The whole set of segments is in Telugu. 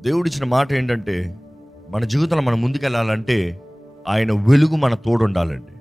దేవుడిచ్చిన మాట ఏంటంటే మన జీవితంలో మనం ముందుకెళ్ళాలంటే ఆయన వెలుగు మన తోడు ఉండాలండి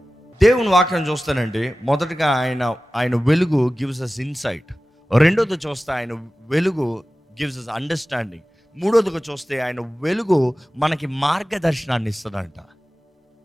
దేవుని వాక్యం చూస్తానండి. మొదటగా ఆయన ఆయన వెలుగు గివ్స్ అస్ ఇన్సైట్ రెండోది చూస్తే ఆయన వెలుగు గివ్స్ అస్ అండర్స్టాండింగ్ మూడోదిగా చూస్తే ఆయన వెలుగు మనకి మార్గదర్శనాన్ని ఇస్తుందంట.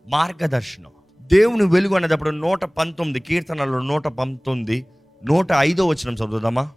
మార్గదర్శనం. దేవుని వెలుగు అనేటప్పుడు నూట పంతొమ్మిది కీర్తనలో నూట పంతొమ్మిది నూట ఐదో వచ్చిన చదువుదామా?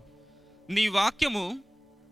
నీ వాక్యము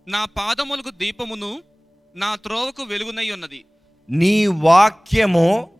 నా పాదములకు దీపమును నా త్రోవకు వెలుగునై ఉన్నది. నీ వాక్యము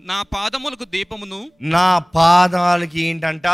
నా పాదములకు దీపమును నా పాదాలకి ఏంటంట?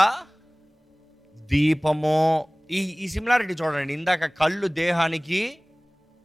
దీపము. ఈ ఈ సిమిలారిటీ చూడండి. ఇందాక కళ్ళు దేహానికి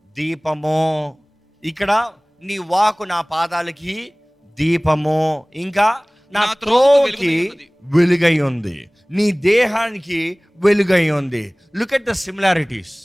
దీపము. ఇక్కడ నీ వాకు నా పాదాలకి దీపము. ఇంకా నా త్రోవకు త్రోకి. వెలుగై ఉంది. నీ దేహానికి వెలుగై ఉంది. లుక్ ఎట్ ద సిమిలారిటీస్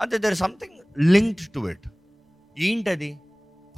అంటే there something linked to it. ఏంటది?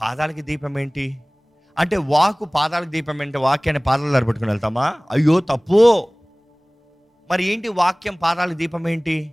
పాదాలకి దీపం ఏంటి? అంటే వాకు పాదాలకు దీపం ఏంటి? వాక్యాన్ని పాదాలు అరబెట్టుకుని వెళ్తామా? అయ్యో తప్పు. మరి ఏంటి వాక్యం పాదాలకు దీపం ఏంటి?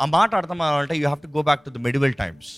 ఆ మాట అర్థం అంటే you have to go back to the medieval times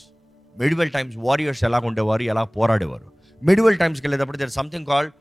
medieval times warriors ఎలా ఉండేవారు? ఎలా పోరాడేవారు? మెడివల్ టైమ్స్కి వెళ్ళేటప్పుడు there something called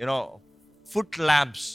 you know foot lamps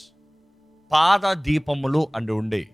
పాద దీపములు అండ్ ఉండే.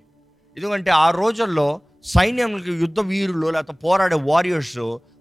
ఎందుకంటే ఆ రోజుల్లో సైన్యంకి యుద్ధ వీరులు లేకపోతే పోరాడే వారియర్స్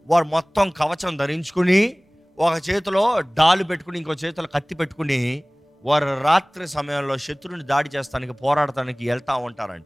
వారు మొత్తం కవచం ధరించుకుని ఒక చేతిలో డాలు పెట్టుకుని ఇంకో చేతిలో కత్తి పెట్టుకుని వారు రాత్రి సమయంలో శత్రువుని దాడి చేస్తానికి పోరాడటానికి వెళ్తూ ఉంటారంట.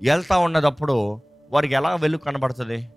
వెళ్తూ ఉన్నదప్పుడు వారికి ఎలా వెలుగు కనబడుతుంది?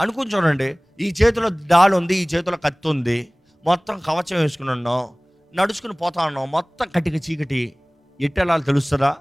అనుకుని చూడండి. ఈ చేతిలో డాలు ఉంది ఈ చేతిలో కత్తి ఉంది. మొత్తం కవచం వేసుకుని ఉన్నాం. నడుచుకుని పోతా ఉన్నాం. మొత్తం కటిక చీకటి. ఎట్టెలా తెలుస్తుందా?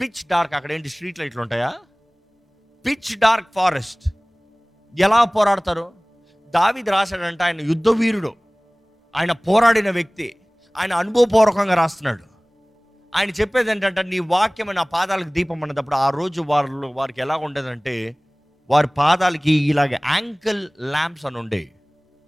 పిచ్ డార్క్ అక్కడ ఏంటి? స్ట్రీట్ లైట్లు ఉంటాయా? Pitch dark forest. ఎలా పోరాడతారు? దావిది రాశాడంటే ఆయన యుద్ధ వీరుడు ఆయన పోరాడిన వ్యక్తి. ఆయన అనుభవపూర్వకంగా రాస్తున్నాడు. ఆయన చెప్పేది ఏంటంటే నీ వాక్యం నా పాదాలకు దీపం అన్నప్పుడు ఆ రోజు వారు వారికి ఎలా ఉండేదంటే వారి పాదాలకి ఇలాగ యాంకిల్ ల్యాంప్స్ అని ఉండే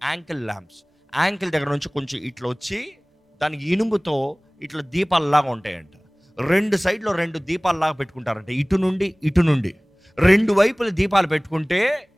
యాంకిల్ ల్యాంప్స్. యాంకిల్ దగ్గర నుంచి కొంచెం ఇట్లా వచ్చి దానికి ఇనుముతో ఇట్లా దీపాలలాగా ఉంటాయంట. రెండు సైడ్లో రెండు దీపాలలాగా పెట్టుకుంటారంట. ఇటు నుండి ఇటు నుండి. రెండు వైపుల దీపాలు పెట్టుకుంటే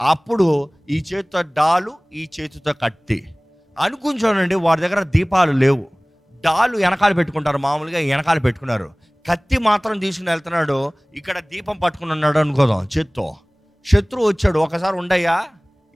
అప్పుడు ఈ చేతితో డాలు ఈ చేతితో కత్తి. అనుకుంటానండి వారి దగ్గర దీపాలు లేవు. డాలు వెనకాల పెట్టుకుంటారు మామూలుగా వెనకాల పెట్టుకున్నారు. కత్తి మాత్రం తీసుకుని వెళ్తున్నాడు ఇక్కడ దీపం పట్టుకుని ఉన్నాడు అనుకోదాం చేత్తో. శత్రువు వచ్చాడు ఒకసారి ఉండయ్యా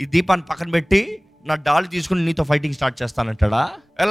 ఈ దీపాన్ని పక్కన పెట్టి నా డాలు తీసుకుని నీతో ఫైటింగ్ స్టార్ట్ చేస్తానంటాడా?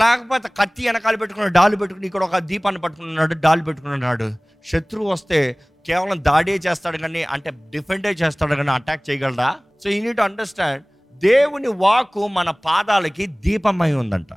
లేకపోతే కత్తి వెనకాల పెట్టుకున్న డాలు పెట్టుకుని ఇక్కడ ఒక దీపాన్ని పట్టుకున్నాడు డాలు పెట్టుకున్నాడు. శత్రువు వస్తే కేవలం దాడే చేస్తాడు కానీ అంటే డిఫెండే చేస్తాడు కానీ అటాక్ చేయగలడా? సో యూ నీట్ అండర్స్టాండ్ దేవుని వాకు మన పాదాలకి దీపమై ఉందంట.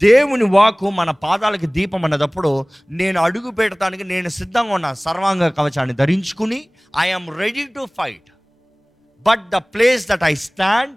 దేవుని వాకు మన పాదాలకి దీపం అన్నదప్పుడు నేను అడుగు పెట్టడానికి నేను సిద్ధంగా ఉన్నా సర్వాంగ కవచాన్ని ధరించుకుని I'm ready to fight but the place that I stand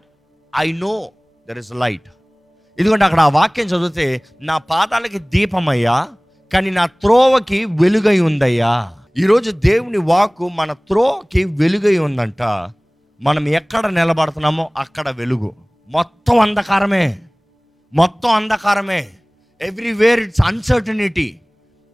I know there is light ఎందుకంటే అక్కడ ఆ వాక్యం చదివితే నా పాదాలకి దీపమయ్యా కానీ నా త్రోవకి వెలుగై ఉందయ్యా. ఈరోజు దేవుని వాకు మన త్రోవకి వెలుగై ఉందంట. మనం ఎక్కడ నిలబడుతున్నామో అక్కడ వెలుగు. మొత్తం అంధకారమే. మొత్తం అంధకారమే. Everywhere it's uncertainty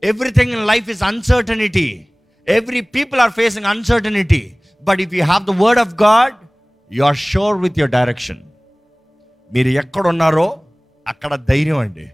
everything in life is uncertainty every people are facing uncertainty but if you have the word of God you are sure with your direction మీరు ఎక్కడున్నారో అక్కడ ధైర్యం అండి.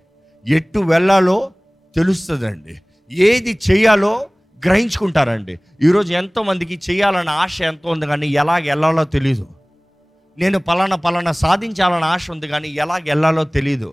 ఎటు వెళ్ళాలో తెలుస్తుందండి. ఏది చేయాలో గ్రహించుకుంటారండి. ఈరోజు ఎంతోమందికి చేయాలన్న ఆశ ఎంతో ఉంది కానీ ఎలాగ వెళ్ళాలో తెలీదు. నేను పలానా పలానా సాధించాలన్న ఆశ ఉంది కానీ ఎలాగ వెళ్ళాలో తెలీదు.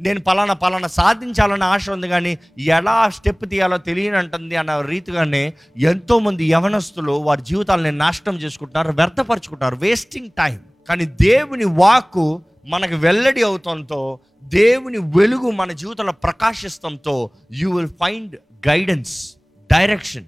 నేను పలానా పలానా సాధించాలన్న ఆశ ఉంది కానీ ఎలా స్టెప్ తీయాలో తెలియనంటుంది అన్న రీతిగానే ఎంతోమంది యవనస్తులు వారి జీవితాలని నాశనం చేసుకుంటున్నారు వ్యర్థపరుచుకుంటారు వేస్టింగ్ టైం కానీ దేవుని వాక్కు మనకు వెల్లడి అవుతంతో దేవుని వెలుగు మన జీవితంలో ప్రకాశిస్తంతో you will find guidance direction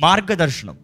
మార్గదర్శనం.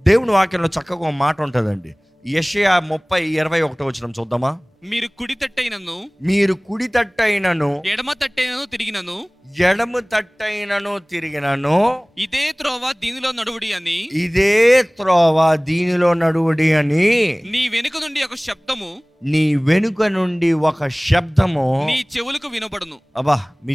దేవుని వాక్యంలో చక్కగా మాట ఉంటుందండి. యషయా ముప్పై ఇరవై ఒకటో వచ్చిన చూద్దామా? మీరు కుడి తట్టైనను మీరు కుడి తట్టైనను ఎడమ తట్టైనను తిరిగినను ఎడము తట్టైనను తిరిగినను ఇదే త్రోవ దీనిలో నడువుడి అని ఇదే త్రోవ దీనిలో నడువుడి అని నీ వెనుక నుండి ఒక శబ్దము నీ వెనుక నుండి ఒక శబ్దము. నీ చెవులకు వినబడును. అబ్బా మీ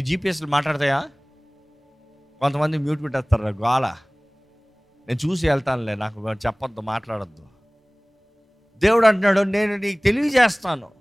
జీపీఎస్లు మాట్లాడతాయా? కొంతమంది మ్యూట్ పెట్టేస్తారు గోల? నేను చూసి వెళ్తానులే నాకు చెప్పొద్దు మాట్లాడొద్దు. దేవుడు అంటున్నాడు నేను నీకు తెలియజేస్తాను.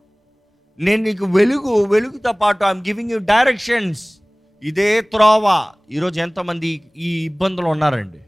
నేను నీకు వెలుగు వెలుగుతో పాటు ఐఎమ్ గివింగ్ యూ డైరెక్షన్స్ ఇదే త్రోవ. ఈరోజు ఎంతమంది ఈ ఇబ్బందులు ఉన్నారండి?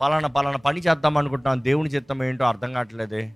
పలానా పలానా పని చేద్దాం అనుకుంటున్నాం. దేవుని చిత్తం ఏంటో అర్థం కావట్లేదే.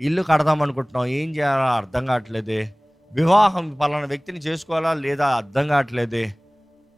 ఇల్లు కడదాం అనుకుంటున్నాం. ఏం చేయాలో అర్థం కావట్లేదే. వివాహం పలానా వ్యక్తిని చేసుకోవాలా లేదా అర్థం కావట్లేదే.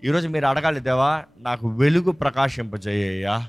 ఈరోజు మీరు అడగాలి దేవా నాకు వెలుగు ప్రకాశింపజేయ్యా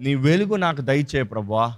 నీ వెలుగు నాకు దయచేయ ప్రభా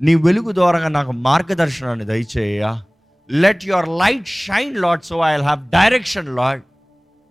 నీ వెలుగు ద్వారా నాకు మార్గదర్శనాన్ని దయచేయ let your light shine Lord so I have direction Lord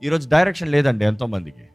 ఈరోజు డైరెక్షన్ లేదండి ఎంతోమందికి.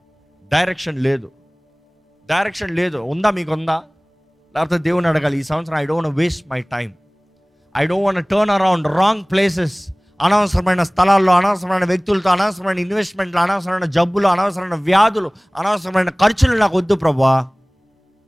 డైరెక్షన్ లేదు. డైరెక్షన్ లేదు. ఉందా మీకు ఉందా లేకపోతే దేవుని అడగాలి ఈ సంవత్సరం I don't waste my time I don't want turn around wrong places అనవసరమైన స్థలాల్లో అనవసరమైన వ్యక్తులతో అనవసరమైన ఇన్వెస్ట్మెంట్లు అనవసరమైన జబ్బులు అనవసరమైన వ్యాధులు అనవసరమైన ఖర్చులు నాకు వద్దు ప్రభా.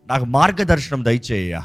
నాకు మార్గదర్శనం దయచేయ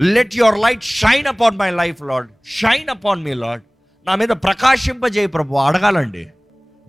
let your light shine upon my life Lord shine upon me Lord నా మీద ప్రకాశింపజేయ ప్రభు అడగాలండి.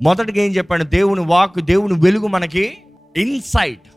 మొదటిగా ఏం చెప్పాను దేవుని వాక్ దేవుని వెలుగు మనకి ఇన్సైట్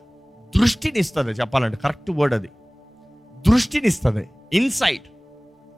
దృష్టిని ఇస్తుంది చెప్పాలంటే కరెక్ట్ వర్డ్ అది. దృష్టిని ఇస్తుంది ఇన్సైట్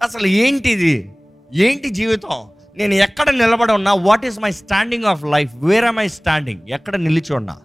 అసలు ఏంటిది? ఏంటి జీవితం? నేను ఎక్కడ నిలబడి ఉన్నా what is my standing of life where are my standing ఎక్కడ నిలిచి ఉన్నా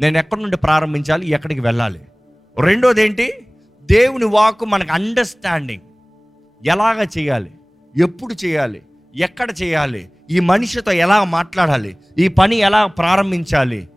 నేను ఎక్కడి నుండి ప్రారంభించాలి? ఎక్కడికి వెళ్ళాలి? రెండోది ఏంటి దేవుని వాక్కు మనకు అండర్స్టాండింగ్ ఎలాగ చేయాలి? ఎప్పుడు చేయాలి? ఎక్కడ చేయాలి? ఈ మనిషితో ఎలా మాట్లాడాలి? ఈ పని ఎలా ప్రారంభించాలి?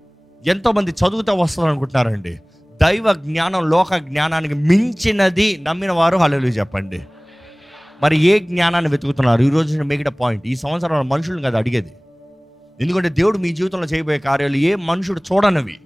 ఎంతోమంది చదువుతూ వస్తారు అనుకుంటున్నారండి దైవ జ్ఞానం లోక జ్ఞానానికి మించినది నమ్మిన వారు హల్లెలూయా చెప్పండి. మరి ఏ జ్ఞానాన్ని వెతుకుతున్నారు? ఈ మిగిలిన పాయింట్ ఈ సంవత్సరం మనుషులను కదా అడిగేది. ఎందుకంటే దేవుడు మీ జీవితంలో చేయబోయే కార్యాలు ఏ మనుషుడు చూడనివి.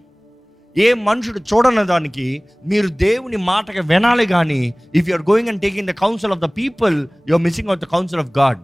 ఏ మనుషుడు చూడని దానికి మీరు దేవుని మాటకి వినాలి కానీ if you're going and taking the council of the people you're missing out the council of God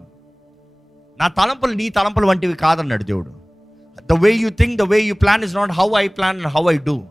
నా తలంపులు నీ తలంపులు వంటివి కాదన్నాడు దేవుడు. The way you think the way you plan is not how I plan and how I do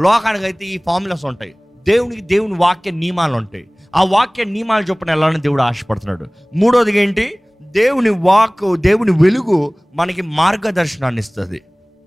లోకానికి అయితే ఈ ఫార్ములాస్ ఉంటాయి. దేవునికి దేవుని వాక్య నియమాలు ఉంటాయి. ఆ వాక్య నియమాలు చొప్పున వెళ్ళాలని దేవుడు ఆశపడుతున్నాడు. మూడోది ఏంటి? దేవుని వాక్ దేవుని వెలుగు మనకి మార్గదర్శనాన్ని ఇస్తుంది.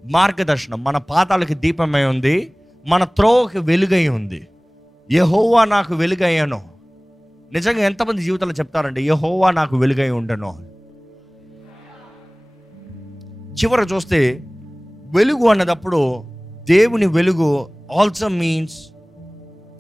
మార్గదర్శనం. మన పాదాలకు దీపమై ఉంది మన త్రోవకి వెలుగై ఉంది. యహోవా నాకు వెలుగయ్యాను. నిజంగా ఎంతమంది జీవితాలు చెప్తారండి యహోవా నాకు వెలుగై ఉండను. చివర చూస్తే వెలుగు అన్నదప్పుడు దేవుని వెలుగు ఆల్సో మీన్స్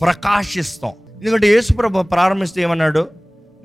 ప్రకాశిస్తాం. ఎందుకంటే యేసుప్రభు ప్రారంభిస్తే ఏమన్నాడు?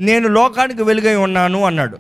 నేను లోకానికి వెలుగై ఉన్నాను అన్నాడు.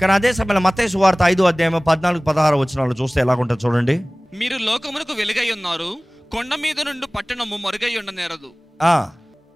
కానీ అదే సమయంలో మతేసు వార్త ఐదు అధ్యాయం పద్నాలుగు పదహారు వచ్చిన చూస్తే ఎలాగుంటుంది చూడండి. మీరు లోకమునకు వెలుగై ఉన్నారు కొండ మీద నుండి పట్టణము మరుగై ఉండనేరదు. ఆ.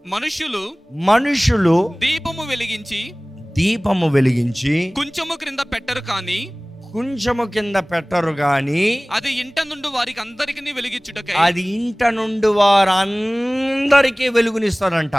మనుష్యులు మనుషులు దీపము వెలిగించి దీపము వెలిగించి కొంచెము క్రింద పెట్టరు కానీ కొంచెము కింద పెట్టరు కానీ అది ఇంట నుండి వారికి అందరికి వెలిగించుటకై అది ఇంట నుండి వారందరికీ వెలుగునిస్తారంట.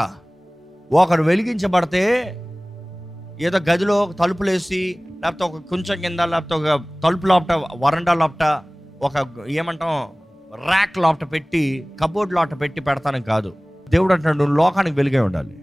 ఒకరు వెలిగించబడితే ఏదో గదిలో ఒక తలుపులు వేసి లేకపోతే ఒక కొంచెం కింద లేకపోతే ఒక తలుపు లోపట వరండా లోపట ఒక ఏమంటాం ర్యాక్ లోపట పెట్టి కబోర్డ్ లోపట పెట్టి పెడతానికి కాదు. దేవుడు అంటాడు నువ్వు లోకానికి వెలుగై ఉండాలి.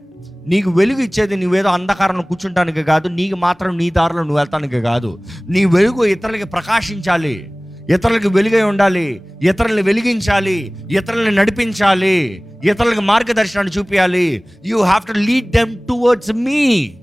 నీకు వెలుగు ఇచ్చేది నువ్వేదో అంధకారంలో కూర్చుంటానికి కాదు నీకు మాత్రం నీ దారిలో నువ్వు వెళ్తానికి కాదు. నీ వెలుగు ఇతరులకి ప్రకాశించాలి. ఇతరులకు వెలుగై ఉండాలి. ఇతరుల్ని వెలిగించాలి. ఇతరుల్ని నడిపించాలి. ఇతరులకు మార్గదర్శనాన్ని చూపించాలి you have to lead them towards me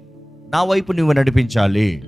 నా వైపు నువ్వు నడిపించాలి.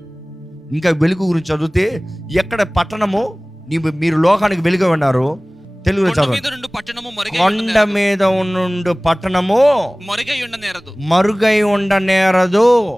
ఇంకా వెలుగు గురించి చదివితే ఎక్కడ పట్టణము నీవు మీరు లోకానికి వెలుగు ఉన్నారు. తెలుగులో చదవండి. పట్టణము మరుగై కొండ. మీద ఉండు పట్టణము మరుగై ఉండనేరదు మరుగై ఉండనేరదు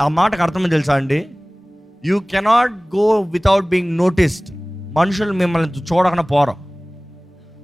ఆ మాటకు అర్థం తెలుసా అండి? You cannot go without being noticed మనుషులు మిమ్మల్ని చూడకుండా పోరు.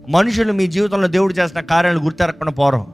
మనుషులు మీ జీవితంలో దేవుడు చేసిన కార్యాలు గుర్తెరగకుండా పోరు.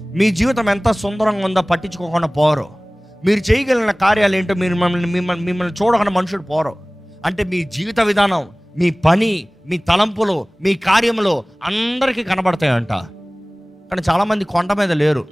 మీ జీవితం ఎంత సుందరంగా ఉందో పట్టించుకోకుండా పోరు. మీరు చేయగలిగిన కార్యాలు ఏంటో మీరు మిమ్మల్ని మిమ్మల్ని మిమ్మల్ని చూడకుండా మనుషులు పోరు. అంటే మీ జీవిత విధానం మీ పని మీ తలంపులు మీ కార్యములు అందరికీ కనబడతాయంట. కానీ చాలామంది కొండ మీద లేరు.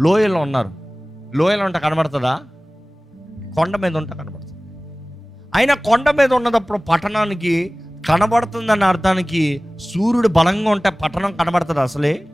లోయలో ఉన్నారు. లోయలో ఉంటే కనబడుతుందా? కొండ మీద ఉంటే కనబడుతుంది. అయినా కొండ మీద ఉన్నదప్పుడు పట్టణానికి కనబడుతుందన్న అర్థానికి సూర్యుడు బలంగా ఉంటే పట్టణం కనబడుతుంది అసలే?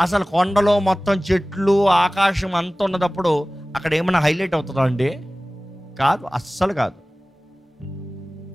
అసలు కొండలో మొత్తం చెట్లు ఆకాశం అంత ఉన్నదప్పుడు అక్కడ ఏమైనా హైలైట్ అవుతుందా అండి? కాదు అస్సలు కాదు.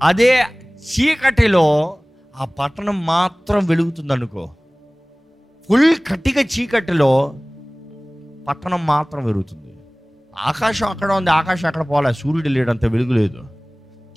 అదే చీకటిలో ఆ పట్టణం మాత్రం వెలుగుతుంది అనుకో ఫుల్ కట్టిగా చీకటిలో పట్టణం మాత్రం వెలుగుతుంది. ఆకాశం అక్కడ ఉంది ఆకాశం అక్కడ పోలే సూర్యుడు లేడంత వెలుగు లేదు.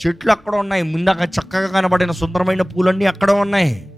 చెట్లు అక్కడ ఉన్నాయి ముందాక చక్కగా కనబడిన సుందరమైన పూలన్నీ అక్కడ ఉన్నాయి.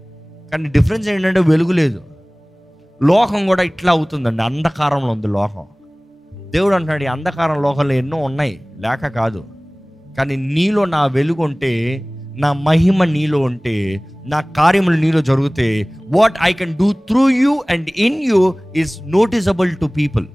కానీ డిఫరెన్స్ ఏంటంటే వెలుగు లేదు. లోకం కూడా ఇట్లా అవుతుందండి. అంధకారంలో ఉంది లోకం దేవుడు అంటున్నాడు ఈ అంధకారం లోకంలో ఎన్నో ఉన్నాయి. లేక కాదు. కానీ నీలో నా వెలుగు ఉంటే నా మహిమ నీలో ఉంటే నా కార్యములు నీలో జరిగితే what I can do through you and in you is noticeable to people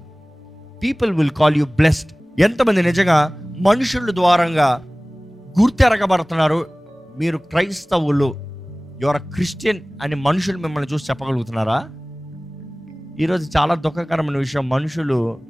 people will call you blessed ఎంతమంది నిజంగా మనుషుల ద్వారంగా గుర్తెరగబడుతున్నారు. మీరు క్రైస్తవులు యువర్ క్రిస్టియన్ అని మనుషులు మిమ్మల్ని చూసి చెప్పగలుగుతున్నారా? ఈరోజు చాలా దుఃఖకరమైన విషయం. మనుషులు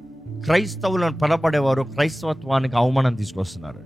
క్రైస్తవులను పిలబడేవారు క్రైస్తవత్వానికి అవమానం తీసుకొస్తున్నారు.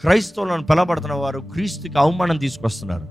క్రైస్తవులను పిలబడుతున్న వారు క్రీస్తుకి అవమానం తీసుకొస్తున్నారు.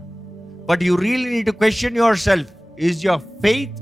But you really need to question yourself is your faith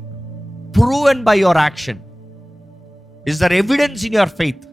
and by your action is there evidence in your faith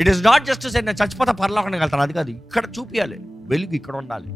it is not just say నేను చచ్చిపోతా పరలోకానికి వెళ్తాను. అది కాదు. ఇక్కడ చూపించాలి వెలుగు ఇక్కడ ఉండాలి.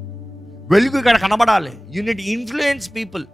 వెలుగు ఇక్కడ కనబడాలి. యూనిట్ ఇన్ఫ్లుయెన్స్ పీపుల్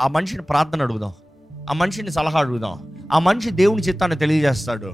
ఆ మనిషిని ప్రార్థన అడుగుదాం. ఆ మనిషిని సలహా అడుగుదాం. ఆ మనిషి దేవుని చిత్తాన్ని తెలియజేస్తాడు.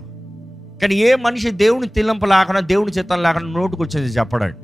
కానీ ఏ మనిషి దేవుని తిల్లింపు లేకుండా దేవుని చిత్తం లేకుండా నోటుకు వచ్చేది చెప్పడండి.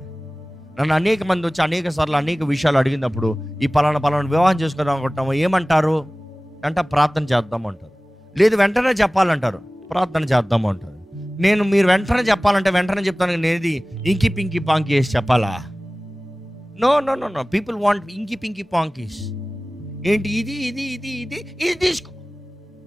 నన్ను అనేక మంది వచ్చి అనేక సార్లు అనేక విషయాలు అడిగినప్పుడు ఈ పలానా పలానా వివాహం చేసుకుందాం అనుకుంటాము ఏమంటారు? అంటే ప్రార్థన చేద్దామంటారు. లేదు వెంటనే చెప్పాలంటారు. ప్రార్థన చేద్దాం అంటారు నేను మీరు వెంటనే చెప్పాలంటే వెంటనే చెప్తాను నేది ఇంకి పింకి పాంకి వేసి చెప్పాలా? No no no no. People want inky pinky ponkies. ఏంటి? ఇది ఇది ఇది ఇది ఇది తీసుకో.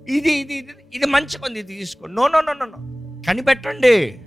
ఇది ఇది ఇది ఇది మంచి పని ఇది తీసుకో. No no no no no. కనిపెట్టండి.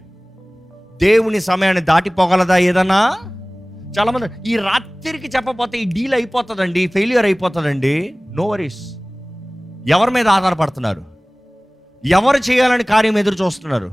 దేవుని సమయాన్ని దాటిపోగలదా ఏదన్నా? చాలామంది ఈ రాత్రికి చెప్పపోతే ఈ డీల్ అయిపోతుందండి ఫెయిల్యూర్ అయిపోతుందండి. No worries. ఎవరి మీద ఆధారపడుతున్నారు? ఎవరు చేయాలని కార్యం ఎదురు చూస్తున్నారు?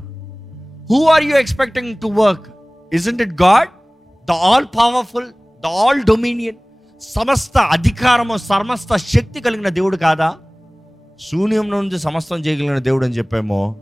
Who are you expecting to work isn't it God the all powerful the all dominion సమస్త అధికారము సమస్త శక్తి కలిగిన దేవుడు కాదా? శూన్యం నుంచి సమస్తం చేయగలిగిన దేవుడు అని చెప్పామో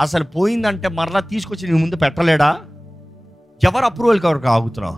అసలు పోయిందంటే మరలా తీసుకొచ్చి నీ ముందు పెట్టలేడా? ఎవరు అప్రూవల్ కొరకు ఆగుతున్నాం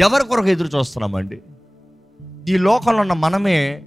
ఎవరి కొరకు ఎదురు చూస్తున్నామండి ఈ లోకంలో ఉన్న మనమే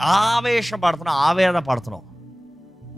ఆవేశపడుతున్నాం ఆవేదన పడుతున్నాం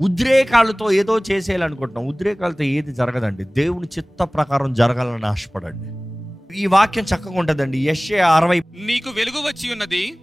ఉద్రేకాలతో ఏదో చేసేయాలనుకుంటున్నాం. ఉద్రేకాలతో ఏది జరగదండి. దేవుని చిత్త ప్రకారం జరగాలని ఆశపడండి. ఈ వాక్యం చక్కగా ఉంటుందండి. యశ్య అరవై నీకు వెలుగు వచ్చి ఉన్నది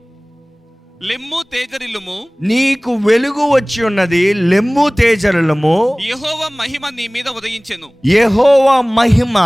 లెమ్ము తేజరిల్లుము. నీకు వెలుగు వచ్చి ఉన్నది లెమ్ము తేజరులము యెహోవ మహిమ నీ మీద ఉదయించెను. యెహోవా మహిమ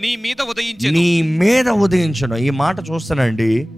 నీ మీద ఉదయించెను. నీ మీద ఉదయించను. ఈ మాట చూస్తానండి.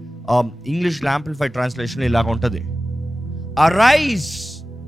ఇంగ్లీష్ ల్యాంప్లిఫై ట్రాన్స్లేషన్ ఇలాగ ఉంటుంది. అరైజ్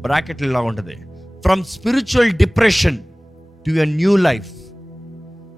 బ్రాకెట్ ఇలా ఉంటుంది. From spiritual depression to a new life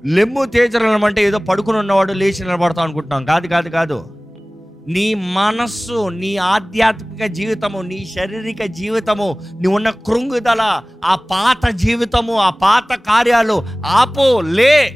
లెమ్ము తేజరం అంటే ఏదో పడుకుని ఉన్నవాడు లేచి నిలబడతాం అనుకుంటున్నాం. కాదు కాదు కాదు. నీ మనస్సు నీ ఆధ్యాత్మిక జీవితము నీ శారీరక జీవితము నీ ఉన్న కృంగుదల ఆ పాత జీవితము ఆ పాత కార్యాలు ఆపో లే.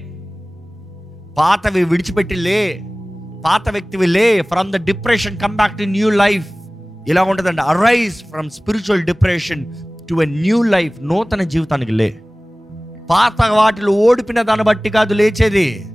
పాతవి విడిచిపెట్టి లే. పాత వ్యక్తివి లే. From the depression come back to new life ఇలా ఉంటుందండి arise from spiritual depression to a new life నూతన జీవితానికి లే. పాత వాటిలో ఓడిపిన దాన్ని బట్టి కాదు లేచేది.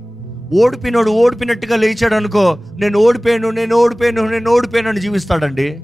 ఓడిపినోడు ఓడిపినట్టుగా లేచాడు అనుకో నేను ఓడిపోయాను నేను ఓడిపోయాను నేను ఓడిపోయాను అని జీవిస్తాడండి.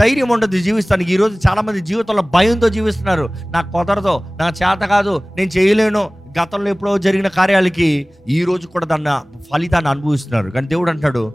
ధైర్యం ఉండదు జీవిస్తానికి. ఈరోజు చాలామంది జీవితంలో భయంతో జీవిస్తున్నారు. నాకు కుదరదు నా చేత కాదు నేను చేయలేను. గతంలో ఎప్పుడో జరిగిన కార్యాలకి ఈ రోజు కూడా దాన్ని ఫలితాన్ని అనుభవిస్తున్నారు. కానీ దేవుడు అంటాడు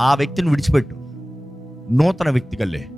ఆ వ్యక్తిని విడిచిపెట్టు. నూతన వ్యక్తిగా లే.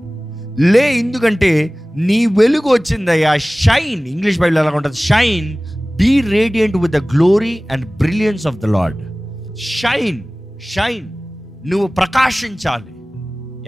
లే ఎందుకంటే నీ వెలుగు వచ్చిందయ్యా. షైన్ ఇంగ్లీష్ బైబిల్ ఎలా ఉంటుంది? Shine be radiant with the glory and brilliance of the Lord shine shine నువ్వు ప్రకాశించాలి.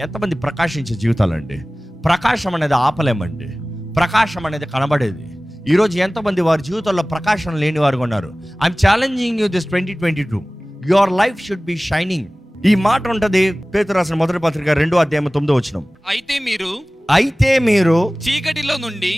ఎంతమంది ప్రకాశించే జీవితాలండి ప్రకాశం అనేది ఆపలేమండి. ప్రకాశం అనేది కనబడేది. ఈరోజు ఎంతమంది వారి జీవితంలో ప్రకాశం లేని వారు ఉన్నారు? I'm challenging you this twenty twenty two your life should be shining ఈ మాట ఉంటుంది పేతురు రాసిన మొదటి పత్రిక రెండో అధ్యాయం తొమ్మిదో వచ్చిన అయితే మీరు అయితే మీరు చీకటిలో నుండి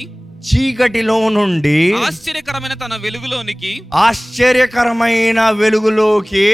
చీకటిలో నుండి ఆశ్చర్యకరమైన తన వెలుగులోనికి ఆశ్చర్యకరమైన వెలుగులోకి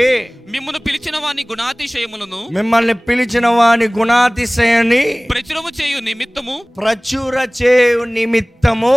మిమ్మల్ని పిలిచిన వాని గుణాతిశయములను మిమ్మల్ని పిలిచిన వాని గుణాతిశయాన్ని ప్రచురము చేయు నిమిత్తము ప్రచుర చేయు నిమిత్తము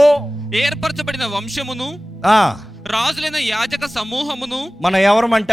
ఏర్పరచబడిన వంశమును ఆ రాజులైన యాజక సమూహమును మన ఎవరమంట?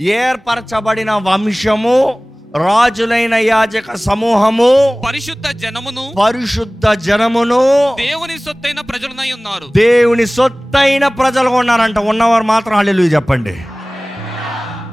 ఏర్పరచబడిన వంశము రాజులైన యాజక సమూహము పరిశుద్ధ జనమును పరిశుద్ధ జనమును దేవుని సొత్తైన ప్రజలనై ఉన్నారు. దేవుని సొత్తైన ప్రజలుగా ఉన్నారంట. ఉన్నవారు మాత్రం హల్లెలూయా చెప్పండి.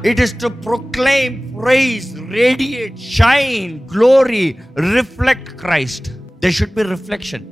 It is to proclaim praise radiate shine glory reflect Christ they should be reflection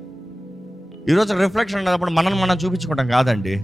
ఈరోజు రిఫ్లెక్షన్ అన్నప్పుడు మనం మనం చూపించుకోవడం కాదండి.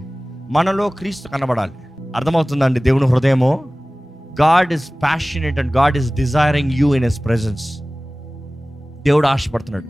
మనలో క్రీస్తు కనబడాలి. అర్థమవుతుందండి దేవుని హృదయము? God is passionate and God is desiring you in his presence దేవుడు ఆశపడుతున్నాడు.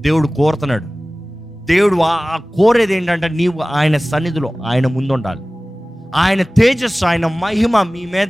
దేవుడు కోరుతున్నాడు. దేవుడు ఆ- కోరేది ఏంటంటే నీవు ఆయన సన్నిధిలో ఆయన ముందు ఉండాలి ఆయన తేజస్సు ఆయన మహిమ మీ మీద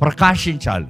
ప్రకాశించాలి.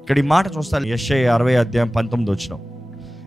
ఇక్కడ ఈ మాట చూస్తాను. యశ్ఐ అరవై అధ్యాయం పంతొమ్మిది వచ్చిన.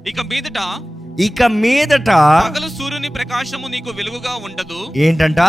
ఇక మీదట ఇక మీదట పగలు సూర్యుని ప్రకాశము నీకు వెలుగుగా ఉండదు. ఏంటంట?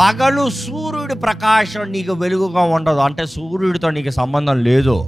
పగలు సూర్యుడి ప్రకాశం నీకు వెలుగుగా ఉండదు. అంటే సూర్యుడితో నీకు సంబంధం లేదు.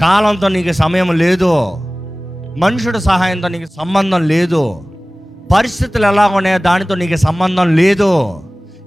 కాలంతో నీకు సమయం లేదు. మనుషుడి సహాయంతో నీకు సంబంధం లేదు. పరిస్థితులు ఎలా ఉన్నాయో దానితో నీకు సంబంధం లేదు.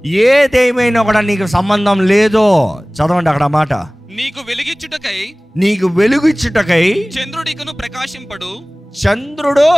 ఏదేమైనా కూడా నీకు సంబంధం లేదు. చదవండి అక్కడ మాట. నీకు వెలిగిచ్చుటకై నీకు వెలుగిచ్చుటకై చంద్రుడికను ప్రకాశింపడు. చంద్రుడు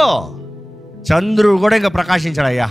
చంద్రుడు కూడా ఇంకా ప్రకాశించాడయ్యా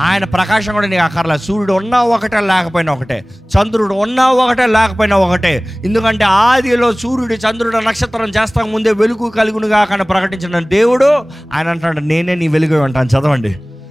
ఆయన ప్రకాశం కూడా నీకు అక్కర్లే సూర్యుడు ఉన్నా ఒకటే లేకపోయినా ఒకటే. చంద్రుడు ఉన్నా ఒకటే లేకపోయినా ఒకటే. ఎందుకంటే ఆదిలో సూర్యుడు చంద్రుడు నక్షత్రం చేస్తాక ముందే వెలుగు కలుగునుగా కానీ ప్రకటించిన దేవుడు ఆయన అంటాడు నేనే నీ వెలుగు అంటాను చదవండి.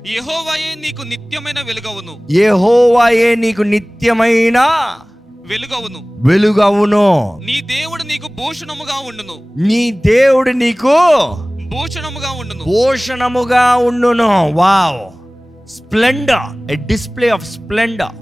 యెహోవాయే నీకు నిత్యమైన వెలుగవును. ఏ హోవాయే నీకు నిత్యమైన వెలుగవును. వెలుగవును. నీ దేవుడు నీకు భూషణముగా ఉండును. నీ దేవుడు నీకు భూషణముగా ఉండును. భూషణముగా ఉండును. Wow. Splendour a display of splendour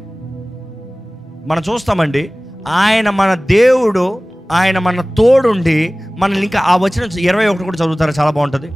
మనం చూస్తామండి ఆయన మన దేవుడు ఆయన మన తోడుండి మనల్ని ఇంకా ఆ వచ్చిన ఇరవై ఒకటి కూడా చదువుతారు? చాలా బాగుంటుంది.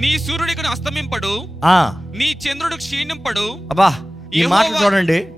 నీ సూర్యుడికి అస్తమింపడు ఆ. నీ చంద్రుడు క్షీణింపడు. అబ్బా ఈ మాట చూడండి.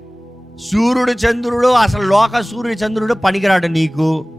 సూర్యుడు చంద్రుడు అసలు లోక సూర్యుడు చంద్రుడు పనికిరాడు నీకు.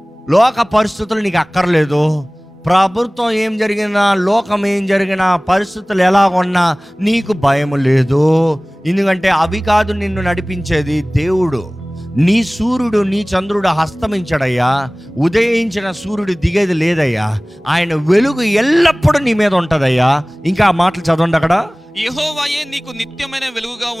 లోక పరిస్థితులు నీకు అక్కర్లేదు. ప్రభుత్వం ఏం జరిగినా లోకం ఏం జరిగినా పరిస్థితులు ఎలా ఉన్నా నీకు భయం లేదు. ఎందుకంటే అవి కాదు నిన్ను నడిపించేది దేవుడు. నీ సూర్యుడు నీ చంద్రుడు హస్తమించాడయ్యా ఉదయించిన సూర్యుడు దిగేది లేదయ్యా. ఆయన వెలుగు ఎల్లప్పుడూ నీ మీద ఉంటుందయ్యా. ఇంకా ఆ మాటలు చదవండి అక్కడ. యెహోవాయే నీకు నిత్యమైన వెలుగుగా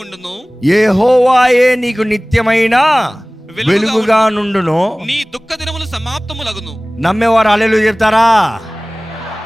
ఉండును. యెహోవాయే నీకు నిత్యమైన వెలుగుగా నుండును. నీ దుఃఖ దినములు సమాప్తములగును. నమ్మేవారు అలెలు చెప్తారా?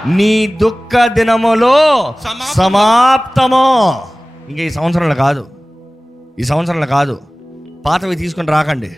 నీ దుఃఖ దినములో సమాప్తము. ఇంకా ఈ సంవత్సరంలో కాదు. ఈ సంవత్సరంలో కాదు. పాతవి తీసుకొని రాకండి.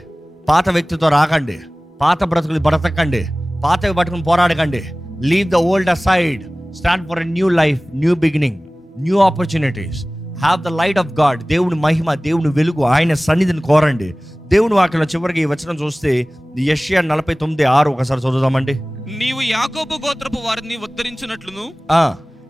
పాత వ్యక్తితో రాకండి. పాత బ్రతుకులు బ్రతకండి పాతవి పట్టుకుని పోరాడకండి. Leave the old side stand for a new life new beginning new opportunities have the light of God దేవుని మహిమ దేవుని వెలుగు ఆయన సన్నిధిని కోరండి. దేవుని వాక్యంలో చివరికి ఈ వచనం చూస్తే యష్యా నలభై తొమ్మిది ఆరు ఒకసారి చదువుదామండి. నీవు యాకోబు గోత్రపు వారిని ఉద్ధరించినట్లును?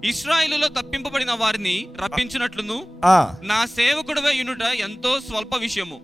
ఇస్రాయిలులో తప్పింపబడిన వారిని రప్పించినట్లును? నా సేవకుడవే యునుట ఎంతో స్వల్ప విషయము.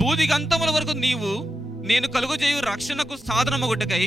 బూదిగంతముల వరకు నీవు నేను కలుగజేయు రక్షణకు సాధనమగుటకై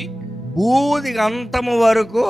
బూది అంతము వరకు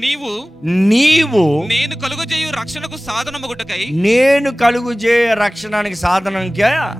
నీవు నీవు నేను కలుగజేయు రక్షణకు సాధనమగుటకై నేను కలుగు చే రక్షణానికి సాధనంగా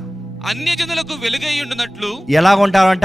అన్యజనులకు వెలుగై ఉండునట్లు ఎలా ఉంటామంట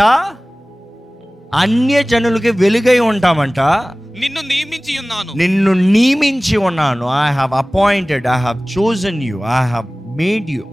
అన్య జనులకి వెలుగై ఉంటామంట. నిన్ను నియమించి ఉన్నాను. నిన్ను నియమించి ఉన్నాను. I have appointed I have chosen you I have made you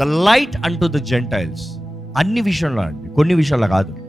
the light unto the Gentiles అన్ని విషయంలో అండి. కొన్ని విషయాల్లో కాదు.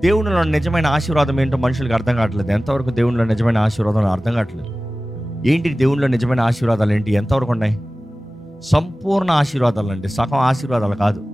దేవునిలో నిజమైన ఆశీర్వాదం ఏంటో మనుషులకు అర్థం కావట్లేదు. ఎంతవరకు దేవునిలో నిజమైన ఆశీర్వాదం అర్థం కావట్లేదు. ఏంటి దేవునిలో నిజమైన ఆశీర్వాదాలు ఏంటి? ఎంతవరకు ఉన్నాయి? సంపూర్ణ ఆశీర్వాదాలు అండి. సగం ఆశీర్వాదాలు కాదు.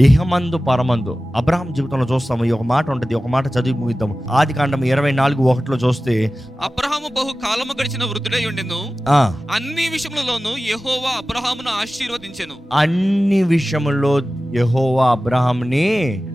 ఇహమందు పరమందు. అబ్రహాం జీవితంలో చూస్తాము. ఈ ఒక మాట ఉంటుంది. ఒక మాట చదివి ముగిద్దాం ఆది కాండం ఇరవై నాలుగు ఒకటిలో చూస్తే అబ్రహాము బహు కాలము గడిచిన వృద్ధుడై ఉండెను. ఆ. అన్ని విషయములలోనూ యెహోవా అబ్రహామును ఆశీర్వదించెను. అన్ని విషయముల్లో యెహోవా అబ్రహాంని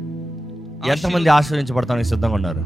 ఎంతమంది ఆశ్రయించబడతానికి సిద్ధంగా ఉన్నారు?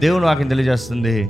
దేవుడు వాకి తెలియజేస్తుంది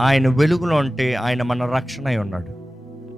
ఆయన వెలుగులో ఉంటే ఆయన మన రక్షణ అయి ఉన్నాడు.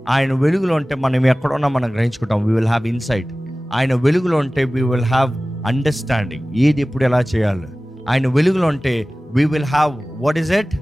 ఆయన వెలుగులో ఉంటే మనం ఎక్కడున్నా మనం గ్రహించుకుంటాం. వీ విల్ హ్యావ్ ఇన్సైట్ ఆయన వెలుగులో ఉంటే వీ విల్ హ్యావ్ అండర్స్టాండింగ్ ఏది ఎప్పుడు ఎలా చేయాలి? ఆయన వెలుగులో ఉంటే we will have what is it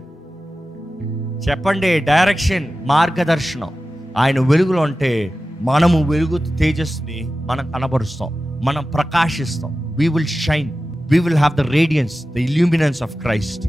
చెప్పండి డైరెక్షన్ మార్గదర్శనం. ఆయన వెలుగులో ఉంటే మనము వెలుగు తేజస్ని మనం కనబరుస్తాం. మనం ప్రకాశిస్తాం. We will shine we will have the radiance the illuminance of Christ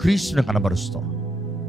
క్రీస్తుని కనబరుస్తాం.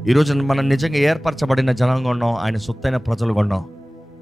ఈరోజు మనం నిజంగా ఏర్పరచబడిన జనంగా ఉన్నాం. ఆయన సొత్తైన ప్రజలుగా ఉన్నాం.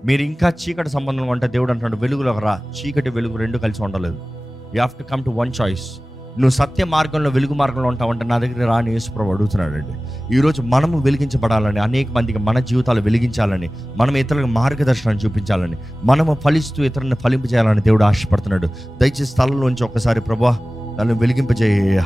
మీరు ఇంకా చీకటి సంబంధంగా ఉంటే దేవుడు అంటున్నాడు వెలుగులో రా. చీకటి వెలుగు రెండు కలిసి ఉండలేదు. You have to come to one choice నువ్వు సత్య మార్గంలో వెలుగు మార్గంలో ఉంటావంటే నా దగ్గర రాని యేసుప్రభు అడుగుతున్నాడండి. ఈరోజు మనము వెలిగించబడాలని అనేక మందికి మన జీవితాలు వెలిగించాలని మనం ఇతరులకు మార్గదర్శనం చూపించాలని మనము ఫలిస్తూ ఇతరులను ఫలింపజేయాలని దేవుడు ఆశపడుతున్నాడు. దయచేసి స్థలంలోంచి ఒకసారి ప్రభా నన్ను వెలిగింపజేయ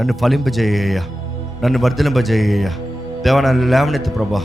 నన్ను ఫలింపజేయ నన్ను వర్ధలింపజేయ దేవా నన్ను లేవనెత్తి ప్రభా.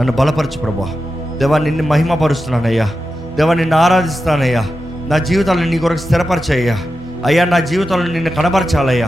నన్ను బలపరచు ప్రభా. దేవా నిన్ను మహిమపరుస్తున్నానయ్యా. దేవా నిన్ను ఆరాధిస్తానయ్యా నా జీవితాలను నీ కొరకు స్థిరపరచయ్యా. అయ్యా నా జీవితంలో నిన్ను కనబరచాలయ్యా.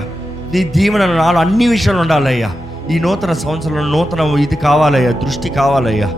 నీ దీవెన నాలో అన్ని విషయాలు ఉండాలయ్యా. ఈ నూతన సంవత్సరంలో నూతన ఇది కావాలయ్యా దృష్టి కావాలయ్యా.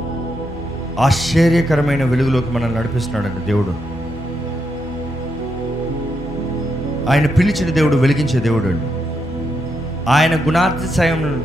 ఆశ్చర్యకరమైన వెలుగులోకి మనం నడిపిస్తున్నాడండి దేవుడు. ఆయన పిలిచిన దేవుడు వెలిగించే దేవుడు అండి. ఆయన గుణాతిశయం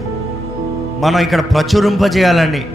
మనం ఇక్కడ ప్రచురింపజేయాలని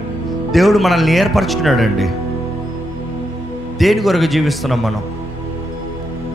దేవుడు మనల్ని ఏర్పరచుకున్నాడండి. దేని కొరకు జీవిస్తున్నాం మనం?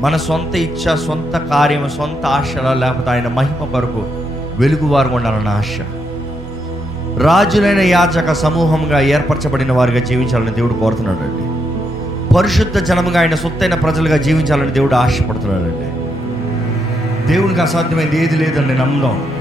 మన సొంత ఇచ్చ సొంత కార్యం సొంత ఆశల లేకపోతే ఆయన మహిమ కొరకు వెలుగువారు ఉండాలన్న ఆశ. రాజులైన యాచక సమూహంగా ఏర్పరచబడిన వారిగా జీవించాలని దేవుడు కోరుతున్నాడండి. పరిశుద్ధ జనముగా ఆయన సొత్తైన ప్రజలుగా జీవించాలని దేవుడు ఆశపడుతున్నాడండి. దేవునికి అసాధ్యమైంది ఏది లేదని నేను నమ్ముదాం.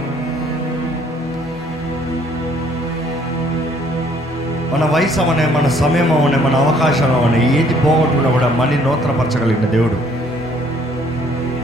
మన వయసు అవనే మన సమయం అవనే మన అవకాశం అవనే ఏది పోగొట్టుకున్నా కూడా మళ్ళీ నూతనపరచగలిగిన దేవుడు.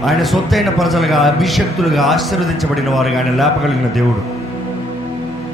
ఆయన సొత్తైన ప్రజలుగా అభిషక్తులుగా ఆశీర్వదించబడిన వారుగా ఆయన లేపగలిగిన దేవుడు.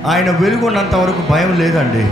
ఆయన వెలుగున్నంత వరకు భయం లేదండి.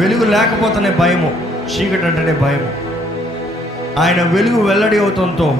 వెలుగు లేకపోతేనే భయము చీకటి అంటేనే భయము. ఆయన వెలుగు వెల్లడి అవుతంతో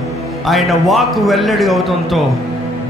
ఆయన వాక్ వెల్లడి అవుతంతో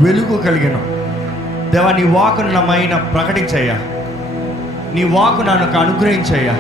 వెలుగు కలిగిన. దేవా నీ వాకును నా మైన ప్రకటించయ్యా. నీ వాకు నాకు అనుగ్రహించయ్యా.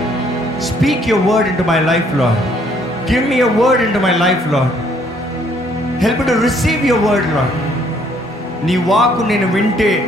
Speak your word into my లైఫ్లో give me your word into my లైఫ్లో help to receive your word రా నీ వాకు నేను వింటే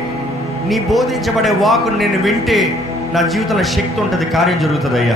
నీ బోధించబడే వాకు నేను వింటే నా జీవితంలో శక్తి ఉంటుంది కార్యం జరుగుతుంది అయ్యా.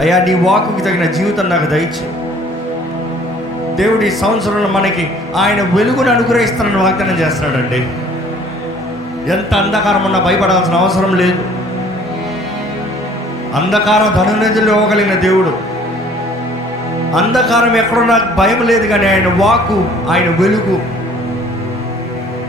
అయ్యా నీ వాకుకి తగిన జీవితం నాకు దయచి. దేవుడి సంవత్సరంలో మనకి ఆయన వెలుగును అనుగ్రహిస్తానని వాగ్దానం చేస్తున్నాడండి. ఎంత అంధకారం ఉన్నా భయపడాల్సిన అవసరం లేదు. అంధకారం ధనునిధులు ఇవ్వగలిగిన దేవుడు అంధకారం ఎక్కడో నాకు భయం లేదు కానీ ఆయన వాకు ఆయన వెలుగు.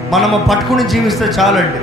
మనము పట్టుకుని జీవిస్తే చాలండి.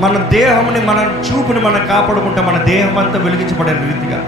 మన దేహంని మన చూపుని మనం కాపాడుకుంటే మన దేహం అంతా వెలిగించబడే రీతిగా.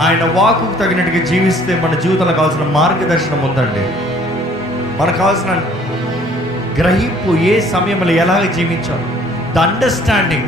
ఆయన వాకుకు తగినట్టుగా జీవిస్తే మన జీవితంలో కావాల్సిన మార్గదర్శనం ఉందండి. మనకు కావాల్సిన గ్రహింపు ఏ సమయంలో ఎలాగ జీవించాలి. ద అండర్స్టాండింగ్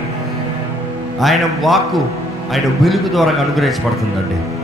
ఆయన వాక్కు ఆయన వెలుగు ద్వారా అనుగ్రహించబడుతుందండి.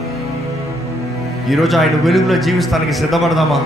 ఈరోజు ఆయన వెలుగులో జీవిస్తానికి సిద్ధపడదామా?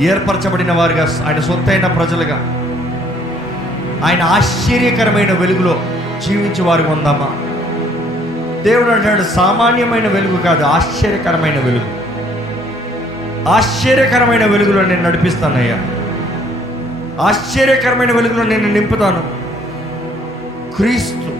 ఏర్పరచబడిన వారిగా ఆయన సొత్తైన ప్రజలుగా ఆయన ఆశ్చర్యకరమైన వెలుగులో జీవించే వారికి ఉందామా? దేవుడు అంటాడు సామాన్యమైన వెలుగు కాదు ఆశ్చర్యకరమైన వెలుగు. ఆశ్చర్యకరమైన వెలుగులో నేను నడిపిస్తానయ్యా. ఆశ్చర్యకరమైన వెలుగులో నేను నింపుతాను. క్రీస్తు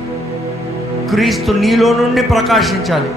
క్రీస్తు నీలో నుండి ప్రకాశించాలి.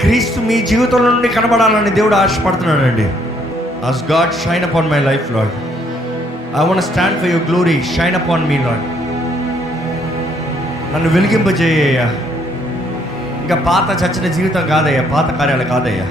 క్రీస్తు మీ జీవితంలో నుండి కనబడాలని దేవుడు ఆశపడుతున్నాడండి. As God shine upon my life Lord I want stand for your glory shine upon me Lord నన్ను వెలిగింపజేయ్యా ఇంకా పాత చచ్చిన జీవితం కాదయ్యా. పాత కార్యాలు కాదయ్యా.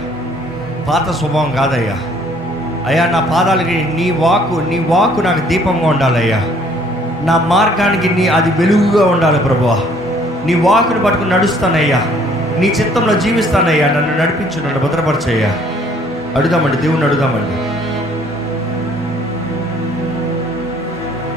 పాత స్వభావం కాదయ్యా. అయ్యా నా పాదాలకి నీ వాకు నీ వాకు నాకు దీపంగా ఉండాలయ్యా. నా మార్గానికి నీ అది వెలుగుగా ఉండాలి ప్రభువా. నీ వాకుని పట్టుకుని నడుస్తానయ్యా. నీ చిత్తంలో జీవిస్తానయ్యా. నన్ను నడిపించు నన్ను భద్రపరచయ్యా. అడుగుదామండి దేవుణ్ణి అడుగుదామండి.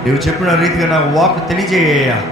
నువ్వు చెప్పిన రీతిగా నాకు వాక్ తెలియజేయ్యా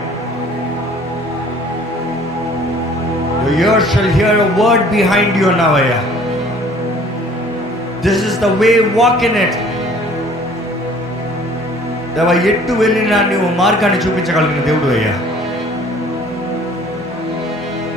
Your ears hear word behind word behind you this is the way walk in it దేవ ఎట్టు వెళ్ళినా నువ్వు మార్గాన్ని చూపించగలిగిన దేవుడు అయ్యా.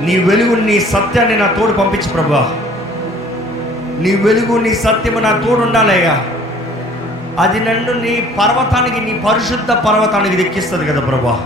నీ వెలుగు నీ సత్యాన్ని నా తోడు పంపించు ప్రభా. నీ వెలుగు నీ సత్యము నా తోడు ఉండాలయ్యా. అది నన్ను నీ పర్వతానికి నీ పరిశుద్ధ పర్వతానికి దెక్కిస్తుంది కదా ప్రభా.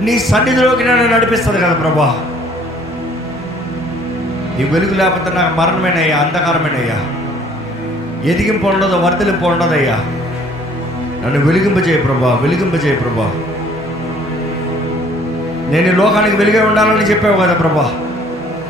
నీ సన్నిధిలోకి నన్ను నడిపిస్తుంది కదా ప్రభా. నీ వెలుగు లేకపోతే నాకు మరణమేనయ్యా అంధకారమేనయ్యా. ఎదిగింపు ఉండదు వర్ధలింపు ఉండదయ్యా. నన్ను వెలిగింపజేయ ప్రభా వెలిగింపజేయ ప్రభా. నేను లోకానికి వెలుగే ఉండాలని చెప్పావు కదా ప్రభా.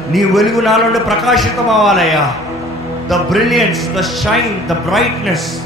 నీ వెలుగు నాలో ప్రకాశితం అవ్వాలయ్యా. The brilliance the shine the brightness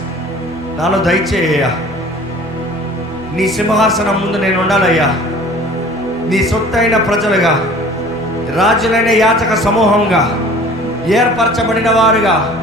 నాలో దయచేయ్యా నీ సింహాసనం ముందు నేను ఉండాలయ్యా. నీ సొత్తైన ప్రజలుగా రాజులైన యాచక సమూహంగా ఏర్పరచబడిన వారుగా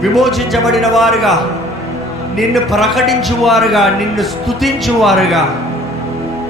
విమోచించబడిన వారుగా నిన్ను ప్రకటించువారుగా నిన్ను స్తుతించువారుగా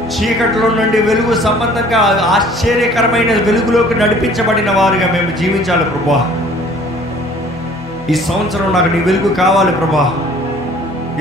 చీకట్లో నుండి వెలుగు సంబంధంగా ఆశ్చర్యకరమైన వెలుగులోకి నడిపించబడిన వారుగా మేము జీవించాలి ప్రభా. ఈ సంవత్సరం నాకు నీ వెలుగు కావాలి ప్రభా.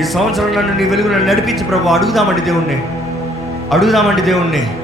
ఈ సంవత్సరం నన్ను నీ వెలుగు నన్ను నడిపించి ప్రభా అడుగుదామండి దేవుణ్ణి. అడుగుదామండి దేవుణ్ణి.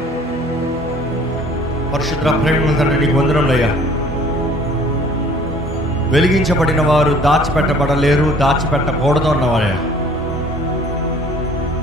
పరిశుద్ధ ప్రేమ తండ్రి నీకు వందనంలయ్యా వెలిగించబడిన వారు దాచిపెట్టబడలేరు దాచిపెట్టకూడదు అన్నవారే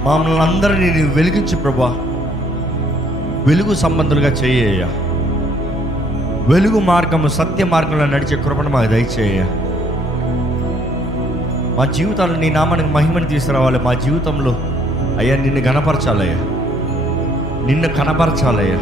మమ్మల్ని అందరినీ నీవు వెలిగించి ప్రభా. వెలుగు సంబంధులుగా చేయ వెలుగు మార్గము సత్య మార్గంలో నడిచే కృపను మాకు దయచేయ మా జీవితాలు నీ నామానికి మహిమని తీసుకురావాలి. మా జీవితంలో అయ్యా నిన్ను కనపరచాలయ్యా నిన్ను కనపరచాలయ్యా.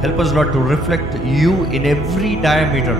Help us Lord to reflect you in every diameter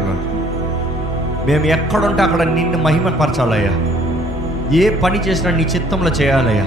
మేము ఎక్కడుంటే అక్కడ నిన్ను మహిమపరచాలయ్యా. ఏ పని చేసినా నీ చిత్తంలో చేయాలయ్యా.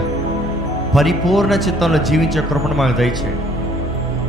పరిపూర్ణ చిత్తంలో జీవించే కృపను మాకు దయచేయండి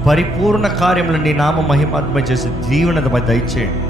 పరిపూర్ణ కార్యంలో నీ నామ మహిమాత్మ చేసే జీవనత దయచేయండి.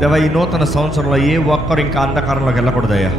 దేవా ఈ నూతన సంవత్సరంలో ఏ ఒక్కరు ఇంకా అంధకారంలోకి వెళ్ళకూడదయ్యా.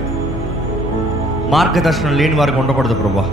మార్గదర్శనం లేని వారికి ఉండకూడదు ప్రభా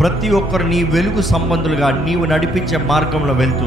ప్రతి ఒక్కరు నీ వెలుగు సంబంధులుగా నీవు నడిపించే మార్గంలో వెళ్తూ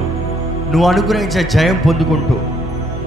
నువ్వు అనుగ్రహించే జయం పొందుకుంటూ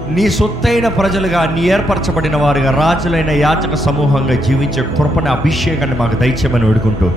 నీ సొత్తైన ప్రజలుగా నీ ఏర్పరచబడిన వారుగా రాజులైన యాచక సమూహంగా జీవించే కృపణ అభిషేకాన్ని మాకు దయచేయమని వేడుకుంటూ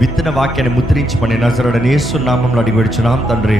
విత్తన వాక్యాన్ని ముద్రించమని నజరడని యేసు నామంలో అడిగి విడుచున్నాం తండ్రి.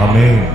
ఆమె